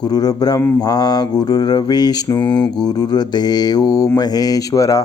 गुरुर्ब्रह्मा गुरुर्विष्णू गुरुर्देव महेश्वरा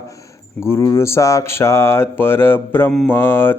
गुरुर साक्षात परब्रह्म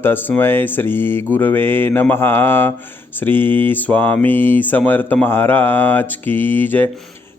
तस्मै श्री गुरवे नमहा श्री स्वामी समर्थ महाराज की जय.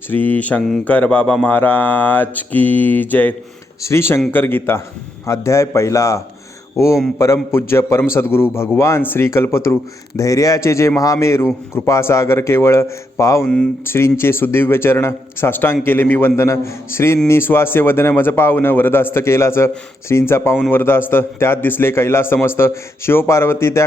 श्री शंकर बाबा महाराज की जय. श्री शंकर गीता अध्याय पहिला. ओम परमपूज्य परमसद्गुरू भगवान श्री कल्पतरू. धैर्याचे जे महामेरू कृपासागर केवळ पाहून श्रींचे सुदिव्य चरण साष्टांग केले मी वंदन. श्रींनी स्वास्य वदन मज पाहून वरदास्त केलाच श्रींचा पाहून वरदास्त त्यात दिसले कैलास समस्त. शिवपार्वती त्या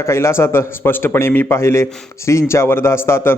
कैलासात स्पष्टपणे मी पाहिले. श्रींच्या वरदास्तात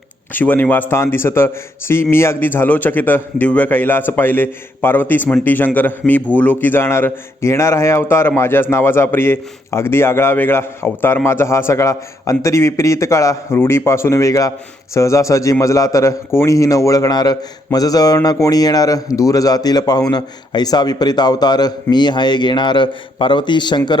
शिवनिवासस्थान दिसत. श्री मी अगदी झालो चकित दिव्य कैलास पाहिले. पार्वतीस म्हणती शंकर मी भूलोकी जाणार. घेणार आहे अवतार माझ्याच नावाचा प्रिय. अगदी आगळा वेगळा अवतार माझा हा सगळा. अंतरी विपरीत काळा रूढीपासून वेगळा. सहजासहजी मजला तर कोणीही न ओळखणार. मजजवळनं कोणी येणार? दूर जातील पाहून. ऐसा विपरीत अवतार मी आहे घेणार. पार्वती शंकर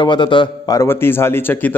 वदत. पार्वती झाली चकित.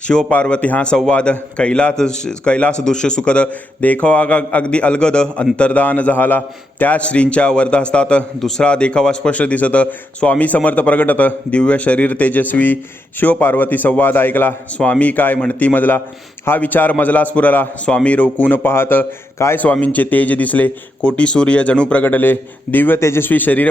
शिवपार्वती हा संवाद कैलास कैलास दृश्य सुखद देखावा अगदी अलगद अंतर्दान झाला. त्या श्रींच्या वरदास्तात दुसरा देखावा स्पष्ट दिसत. स्वामी समर्थ प्रगटत दिव्य शरीर तेजस्वी. शिवपार्वती संवाद ऐकला स्वामी काय म्हणती मजला? हा विचार मजला स्फुरला स्वामी रोखून पाहत काय स्वामींचे तेज दिसले? कोटी सूर्य जणू प्रगटले दिव्य तेजस्वी शरीर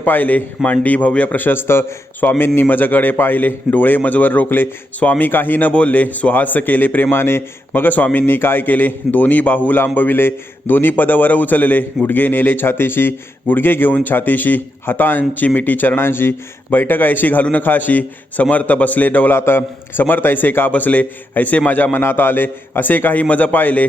पाहिले मांडी भव्य प्रशस्त. स्वामींनी मजकडे पाहिले डोळे मजवर रोखले. स्वामी काही न बोलले सुहास केले प्रेमाने. मग स्वामींनी काय केले? दोन्ही बाहू लांबविले. दोन्ही पदवर उचलले. गुडघे नेले छातीशी. गुडघे घेऊन छातीशी. हातांची मिठी चरणांशी. बैठक ऐशी घालून खाशी. समर्थ बसले डौलात. समर्थ ऐसे का बसले? ऐसे माझ्या मनात आले. असे काही मज पाहिले.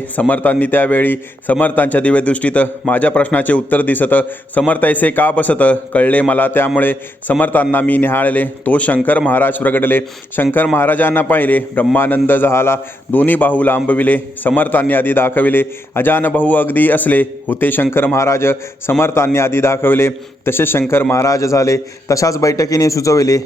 समर्थांनी त्यावेळी समर्थांच्या दिव्यदृष्टीत माझ्या प्रश्नाचे उत्तर दिसत. समर्थ ऐसे का बसत? कळले मला त्यामुळे. समर्थांना मी निहाळले. तो शंकर महाराज प्रगटले. शंकर महाराजांना पाहिले. ब्रह्मानंद झाला. दोन्ही बाहू लांबविले. समर्थांनी आधी दाखविले. अजान भाऊ अगदी असले होते शंकर महाराज. समर्थांनी आधी दाखविले. तसे शंकर महाराज झाले. तशाच बैठकीने सुचविले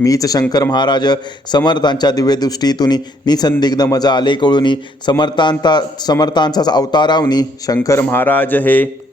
मीच शंकर महाराज. समर्थांच्या दिव्यदृष्टीतून निसंदिग्ध मजा आले कळून. समर्थांता समर्थांचाच अवतारावनी शंकर महाराज हे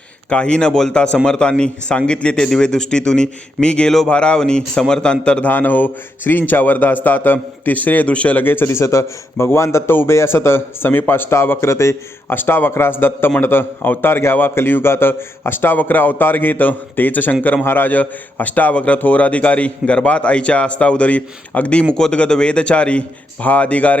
काही न बोलता समर्थांनी सांगितले ते दिवेदृष्टीतुनी मी गेलो भारावनी समर्थांतर्धान हो. श्रींच्या वरदास्तात तिसरे दृश्य लगेच दिसत. भगवान दत्त उभे असत समीप अष्टावक्र ते अष्टावक्रास दत्त म्हणत अवतार घ्यावा कलियुगात. अष्टावक्र अवतार घेत तेच शंकर महाराज. अष्टावक्र थोर अधिकारी गर्भात आईच्या आस्था उदरी. अगदी मुकोद्गद वेदचारी भा अधिकार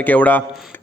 केवढा.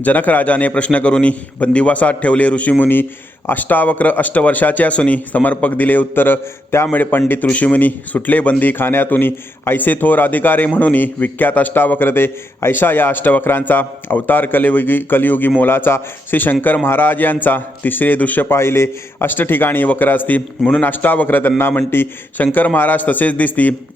जनक राजाने प्रश्न करून बंदिवासात ठेवले ऋषीमुनी. अष्टावक्र अष्टवर्षाचे असूनी समर्पक दिले उत्तर. त्यामुळे पंडित ऋषीमुनी सुटले बंदी खाण्यातून ऐसे थोर अधिकारी म्हणून विख्यात अष्टावक्र ते ऐशा या अष्टवक्रांचा अवतार कलियुगी कलियुगी मोलाचा श्री शंकर महाराज यांचा तिसरे दृश्य पाहिले. अष्ट ठिकाणी वक्र असती. म्हणून अष्टावक्र त्यांना म्हणती शंकर महाराज तसेच दिसती.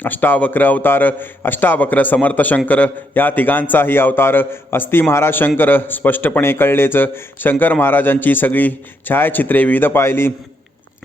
अष्टावक्र अवतार अष्टावक्र समर्थ शंकर या तिघांचाही अवतार. असती महाराज शंकर स्पष्टपणे कळलेच. शंकर महाराजांची सगळी छायाचित्रे विविध पाहिली.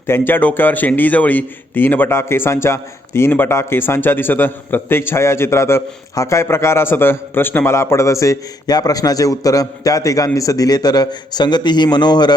त्यांच्या डोक्यावर शेंडीजवळी तीन बटा केसांच्या तीन बटा केसांच्या दिसत. प्रत्येक छायाचित्रात हा काय प्रकार असत? प्रश्न मला पडत असे. या प्रश्नाचे उत्तर त्या तिघांनीच दिले तर संगती ही मनोहर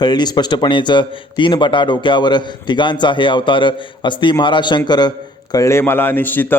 कळली स्पष्टपणेच. तीन बटा डोक्यावर तिघांचा हे अवतार अस्ति महाराज शंकर कळले मला निश्चित.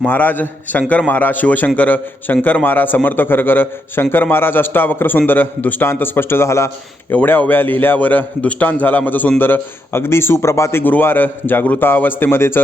महाराज शंकर महाराज शिवशंकर शंकर महाराज समर्थ खरकर शंकर महाराज अष्टावक्र सुंदर दुष्टांत स्पष्ट झाला. एवढ्या ओव्या लिहिल्यावर दुष्टांत झाला मज सुंदर. अगदी सुप्रभाती गुरुवार जागृता अवस्थेमध्येच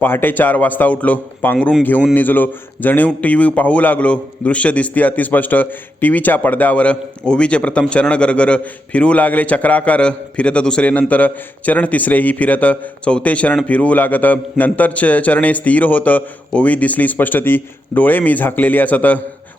पहाटे चार वाजता उठलो. पांघरून घेऊन निजलो. जणीव टी व्ही पाहू लागलो. दृश्य दिसती अतिस्पष्ट टी व्हीच्या पडद्यावर ओवीचे प्रथम चरण गरगर. फिरू लागले चक्राकार. फिरत दुसरे नंतर चरण तिसरेही फिरत. चौथे शरण फिरू लागत. नंतर च चरणे स्थिर होत. ओवी दिसली स्पष्ट ती. डोळे मी झाकलेली असत.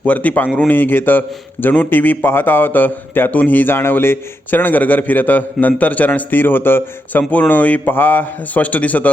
वरती पांघरूनही घेत. जणू टी व्ही पाहत आहोत. त्यातूनही जाणवले. चरण गरगर फिरत. नंतर चरण स्थिर होतं. संपूर्ण ओवी पहा स्पष्ट दिसत.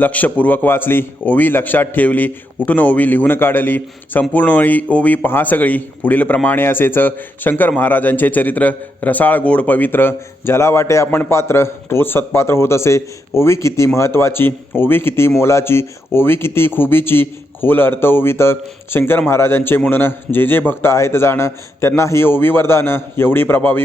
लक्षपूर्वक वाचली. ओवी लक्षात ठेवली. उठून ओवी लिहून काढली. संपूर्ण ओळी ओवी पहा सगळी. पुढील प्रमाणे असेच. शंकर महाराजांचे चरित्र. रसाळ गोड पवित्र. ज्याला वाटे आपण पात्र तोच सत्पात्र होत असे. ओवी किती महत्त्वाची ओवी किती मोलाची. ओवी किती खुबीची. खोल अर्थ ओवीत. शंकर महाराजांचे म्हणून जे जे भक्त आहेत जाणं त्यांना ही ओवी वरदानं. एवढी प्रभावी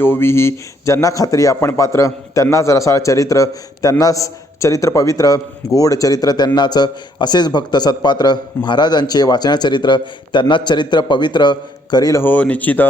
ओवी ही ज्यांना खात्री आपण पात्र त्यांनाच रसाळ चरित्र त्यांनाच चरित्र पवित्र गोड चरित्र त्यांनाच. असेच भक्त सत्पात्र महाराजांचे वाचन चरित्र त्यांनाच चरित्र पवित्र करील हो निश्चित.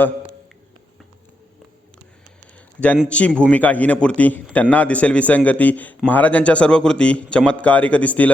ज्यांची भूमिका हीनपुरती त्यांना दिसेल विसंगती. महाराजांच्या सर्व कृती चमत्कारिक दिसतील.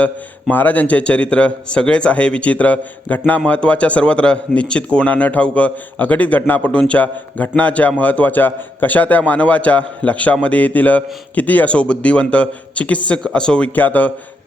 महाराजांचे चरित्र सगळेच आहे विचित्र. घटना महत्त्वाच्या सर्वत्र निश्चित कोणा न ठाऊक. अघटित घटनापटूंच्या घटनाच्या महत्त्वाच्या कशा त्या मानवाच्या लक्षामध्ये येतील? किती असो बुद्धिवंत चिकित्सक असो विख्यात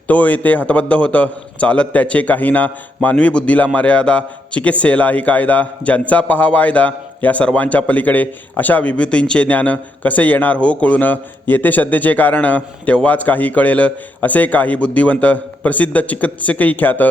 तो येथे हतबद्ध होतं. चालत त्याचे काही ना. मानवी बुद्धीला मर्यादा चिकित्सेलाही कायदा. ज्यांचा पहा वायदा या सर्वांच्या पलीकडे अशा विभूतींचे ज्ञान कसे येणार हो कळून येते श्रद्धेचे कारण तेव्हाच काही कळेल. असे काही बुद्धिवंत प्रसिद्ध चिकित्सकही ख्यात.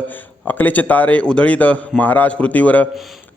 अकलेचे तारे उधळीत महाराज कृतीवर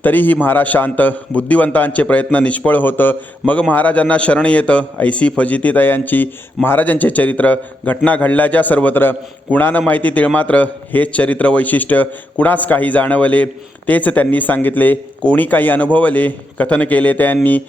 तरीही महाराज शांत बुद्धिवंतांचे प्रयत्न निष्फळ होतं. मग महाराजांना शरण येतं. ऐसी फजिती यांची महाराजांचे चरित्र घटना घडल्याच्या सर्वत्र. कुणानं माहिती तिळमात्र हेच चरित्र वैशिष्ट्य. कुणास काही जाणवले? तेच त्यांनी सांगितले. कोणी काही अनुभवले? कथन केले त्यांनी.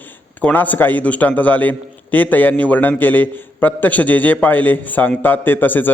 कोणास काही दृष्टांत झाले? ते तयांनी वर्णन केले. प्रत्यक्ष जे जे पाहिले सांगतात ते तसेच.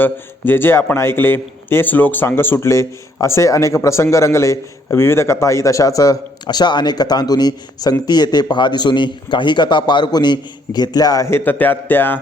जे जे आपण ऐकले तेच लोक सांग सुटले. असे अनेक प्रसंग रंगले. विविध कथाही तशाच. अशा अनेक कथांतून संगती येते पहा दिसून काही कथा पारकुनी घेतल्या आहेत त्यात त्या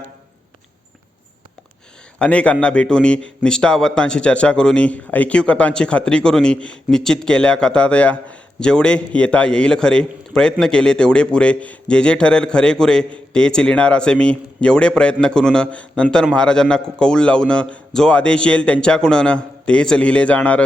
अनेकांना भेटूनी निष्ठावतांशी चर्चा करूनी ऐकीव कथांची खात्री करूनी निश्चित केल्या कथा त्या. जेवढे येता येईल खरे प्रयत्न केले तेवढे पुरे. जे जे ठरेल खरे कुरे तेच लिहिणार असे मी. एवढे प्रयत्न करून नंतर महाराजांना कौल लावून जो आदेश येईल त्यांच्याकडून तेच लिहिले जाणार.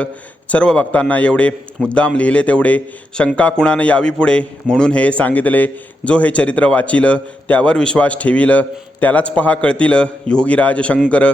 सर्व भक्तांना एवढे मुद्दाम लिहिले तेवढे. शंका कुणानं यावी पुढे? म्हणून हे सांगितले. जो हे चरित्र वाचिल त्यावर विश्वास ठेवील त्यालाच पहा कळतील. योगीराज शंकर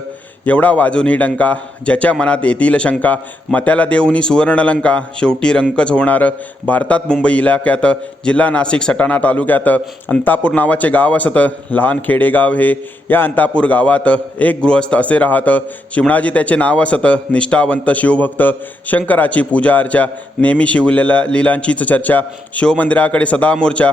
एवढा वाजूनही डंका ज्याच्या मनात येतील शंका मत्याला देऊनी सुवर्णलंका शेवटी रंकच होणारं. भारतात मुंबई इलाक्यात जिल्हा नाशिक सटाणा तालुक्यात अंतापूर नावाचे गाव असत लहान खेडेगाव हे. या अंतापूर गावात एक गृहस्थ असे राहत चिमणाजी त्याचे नाव असत निष्ठावंत शिवभक्त. शंकराची पूजा अर्चा नेहमी शिवलेल्या लीलांचीच चर्चा शिवमंदिराकडे सदा मोर्चा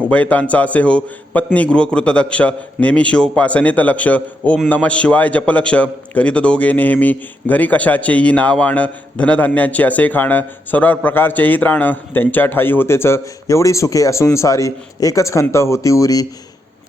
उभयतांचा असे हो. पत्नी गृहकृत दक्ष नेहमी शिवोपासनेत लक्ष. ओम नमः शिवाय जपलक्ष. करीत दोघे नेहमी. घरी कशाचेही नाव आणं धनधान्याचे असे खाण सर्व प्रकारचेही त्राण त्यांच्या ठाई होतेच. एवढी सुखे असून सारी एकच खंत होती उरी.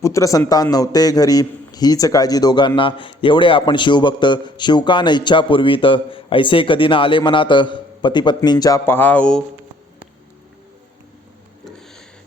पुत्रसंतान नव्हते घरी. हीच काळजी दोघांना. एवढे आपण शिवभक्त. शिवकान इच्छापूर्वीत. ऐसे कधी ना आले मनात. पतिपत्नींच्या पहा हो.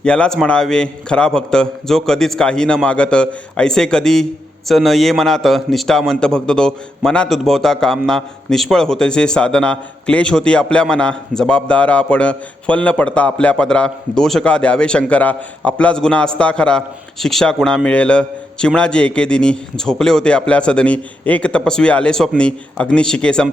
यालाच म्हणावे खरा भक्त जो कधीच काही न मागत. ऐसे कधी च न ये मनात निष्ठावंत भक्त तो मनात उद्भवता कामना निष्फळ होतेचे साधना क्लेश होती आपल्या मना जबाबदार आपण फल न पडता आपल्या पदरा दोष का द्यावे शंकरा आपलाच गुन्हा असता खरा शिक्षा कुणा मिळेल? चिमणाजी एके दिनी झोपले होते आपल्या सदनी. एक तपस्वी आले स्वप्नी. अग्निशिकेसम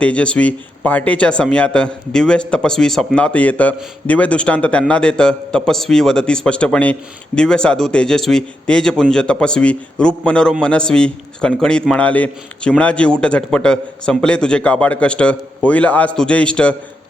तेजस्वी. पहाटेच्या समयात दिव्य तपस्वी स्वप्नात येत. दिव्य दृष्टांत त्यांना देत. तपस्वी वदती स्पष्टपणे. दिव्य साधू तेजस्वी. तेजपुंज तपस्वी. रूप मनोरम मनस्वी. कणकणीत म्हणाले चिमणाजी उठ झटपट. संपले तुझे काबाड कष्ट. होईल आज तुझे इष्ट.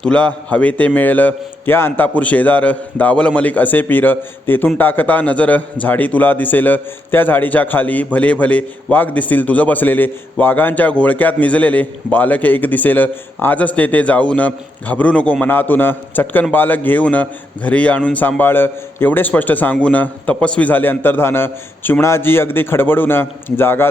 तुला हवे ते मिळेल. या अंतापूर शेजार दावल मलिक असे पीर तेथून टाकता नजर झाडी तुला दिसेल. त्या झाडीच्या खाली भले भले वाघ दिसतील तुझं बसलेले. वाघांच्या घोळक्यात निजलेले बालक एक दिसेल. आजच तेथे जाऊन घाबरू नको मनातून. चटकन बालक घेऊन घरी आणून सांभाळ. एवढे स्पष्ट सांगून तपस्वी झाले अंतर्धान. चिमणाजी अगदी खडबडून जागा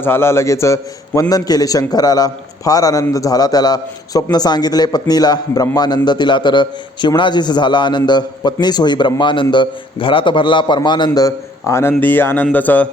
झाला लगेच. वंदन केले शंकराला. फार आनंद झाला त्याला. स्वप्न सांगितले पत्नीला ब्रह्मानंद तिला तर चिमणाजीस झाला आनंद. पत्नीस होई ब्रह्मानंद. घरात भरला परमानंद. आनंदी आनंदचं.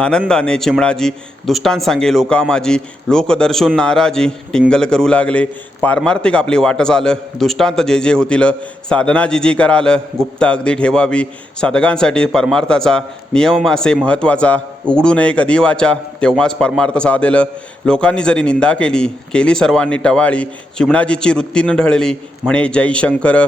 आनंदाने चिमणाजी दुष्टांत सांगे लोका माझी लोकदर्शन नाराजी टिंगल करू लागले. पारमार्थिक आपली वाट आलं दुष्टांत जे जे होतील साधना जी जी कराल गुप्त अगदी ठेवावी. साधकांसाठी परमार्थाचा नियम असे महत्त्वाचा उघडू नये कधी वाचा तेव्हाच परमार्थ साधेल. लोकांनी जरी निंदा केली केली सर्वांनी टवाळी चिमणाजीची वृत्ती न ढळली म्हणे जय शंकर.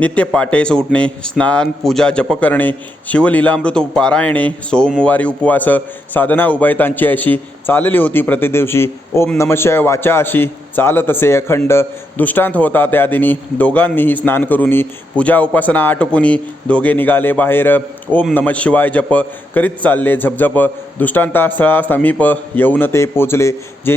नित्य पाटेस उठणे स्नान पूजा जप करणे शिवलीलामृत पारायणे सोमवारी उपवास साधना उभयतांची अशी चालली होती प्रतिदिवशी ओम नमशिवाय वाचा अशी. चालतसे अखंड. दुष्टांत होता त्या दिनी. दोघांनीही स्नान करुनी. पूजा उपासना आटोपुनी. दोघे निघाले बाहेर. ओम नम शिवाय जप. करीत चालले झपझप. दुष्टांतास्थळा समीप येऊन ते पोचले. जे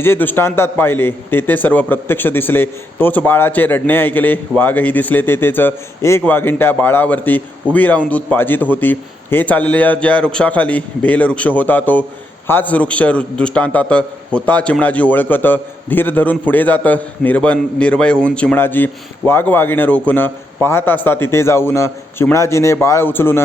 जे दुष्टांतात पाहिले ते ते सर्व प्रत्यक्ष दिसले. तोच बाळाचे रडणे ऐकले. वाघही दिसले तेथेच एक वाघिंट्या बाळावरती उभी राहून दूध पाजित होती. हे चाललेल्या ज्या वृक्षाखाली बेल वृक्ष होता तो हाच वृक्ष रु- दृष्टांतात होता चिमणाजी ओळखत. धीर धरून पुढे जात. निर्बन निर्भय होऊन चिमणाजी वाघ वाघिणं रोखून. पाहत असता तिथे जाऊन. चिमणाजीने बाळ उचलून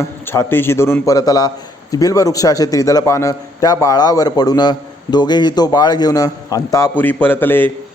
छातीशी धरून परतला. बिल्व वृक्षाचे त्रिदलपान त्या बाळावर पडून. दोघेही तो बाळ घेऊन अंतापुरी परतले.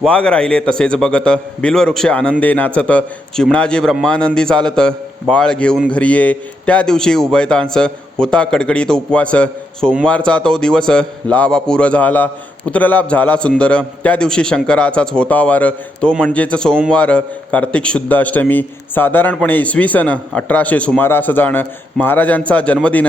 वाघ राहिले तसेच बघत. बिल्ववृक्षे आनंदे नाचत. चिमणाजी ब्रह्मानंदी चालत. बाळ घेऊन घरी ये. त्या दिवशी उभयतांस होता कडकडीत उपवास. सोमवारचा तो दिवस लाभ झाला. पुत्रलाभ झाला सुंदर. त्या दिवशी शंकराचाच होता वार. तो म्हणजेच सोमवार कार्तिक शुद्ध अष्टमी साधारणपणे इसवी सन अठराशे सुमारास जाण. महाराजांचा जन्मदिन.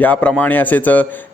याप्रमाणे असेच.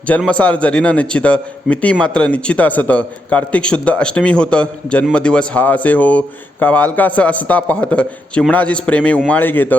जन्मसार जरीनं निश्चित. मिती मात्र निश्चित असत. कार्तिक शुद्ध अष्टमी होतं. जन्मदिवस हा असे हो. का बालकास असता पाहत. चिमणाजीस प्रेमे उमाळे घेत.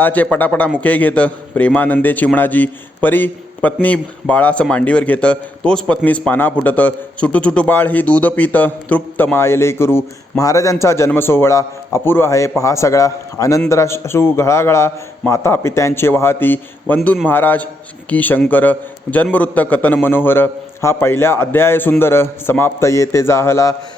बाळाचे पटापटा मुखे घेतं प्रेमानंदे चिमणाजी परी पत्नी बाळास मांडीवर घेतं तोच पत्नीस पाना फुटतं चुटू चुटू बाळ ही दूध पित तृप्त मायले करू. महाराजांचा जन्मसोहळा अपूर्व आहे पहा सगळा. आनंदराशू घळाघळा माता पित्यांचे वाहती वंदून महाराज की शंकर जन्मवृत्त कथन मनोहर हा पहिल्या अध्याय सुंदर समाप्त येते जाहला.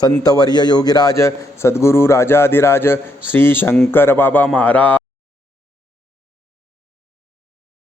संतवर्य योगीराज सद्गुरू राजाधिराज श्री शंकर बाबा महाराज.